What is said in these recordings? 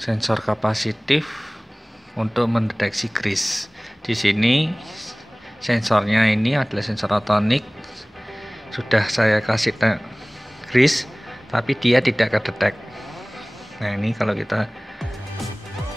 sensor kapasitif untuk mendeteksi grease. Di sini sensornya ini adalah sensor otonik. Sudah saya kasih grease, tapi dia tidak kedetek. Nah ini kalau kita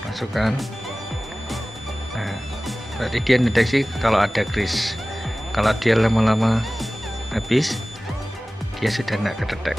masukkan, nah berarti dia mendeteksi kalau ada grease. Kalau dia lama-lama habis, dia sudah tidak kedetek.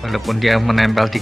Walaupun dia menempel di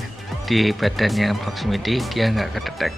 di badannya proximity dia nggak kedetek.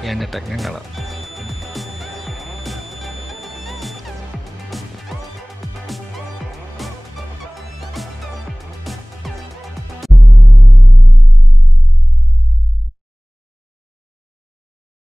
Dia ngedeteknya kalau